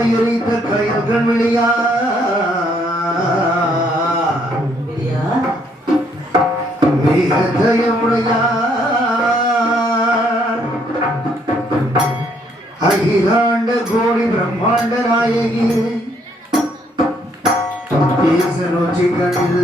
அவன் விழியா. பிரியா மிகதயமுடையா அகிலாண்ட கோடி பிரம்மாண்ட நாயகி. ஈசனோச்சி கண்ணில்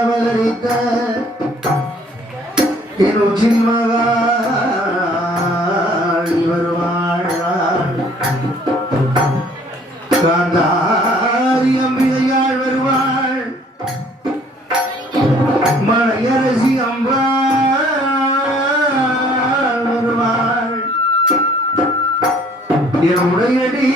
அவதரித்த. என்னுச்சில் மகாள்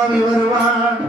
வாழ சுவாமி வருவான்.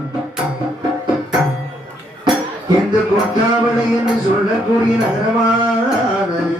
இந்த கொட்டாவளை என்று சொல்லக்கூடிய நகரமானது.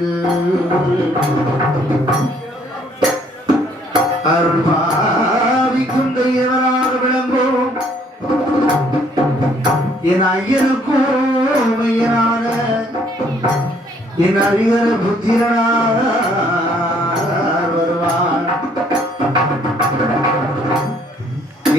அருள் பாவிக்கும் தெய்வனாக விளங்கும். என் ஐயனுக்கும் மையனான என் அறிகர புத்திரனார்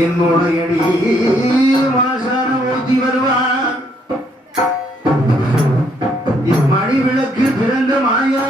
என்னுடைய மாசான ஊத்தி வருவான் இம்மணி விளக்கு பிறந்த மாயா.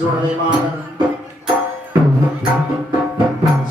சோழமானன்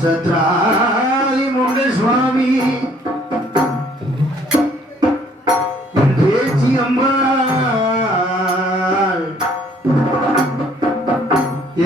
சத்ராதி முண்ட சுவாமி. பேச்சி அம்மா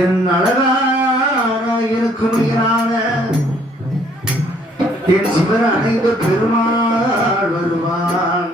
என் அழகான இருக்கும் ஈரான என் சிவன் அணைந்த பெருமாள் வருவான்.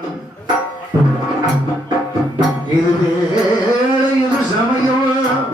இது வேலை இது சமயம்.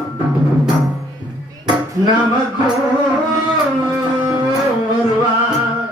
நமக்கோ வருவான்.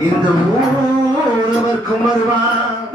இந்த ஊரவர்க்கும் வருவான்.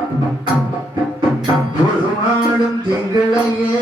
ஒரு நாளும் திங்களையே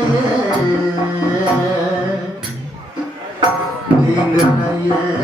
திங்களையே.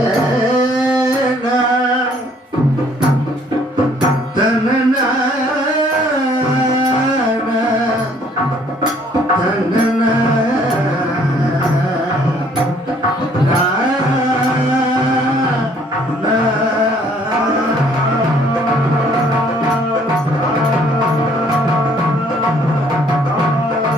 Amen.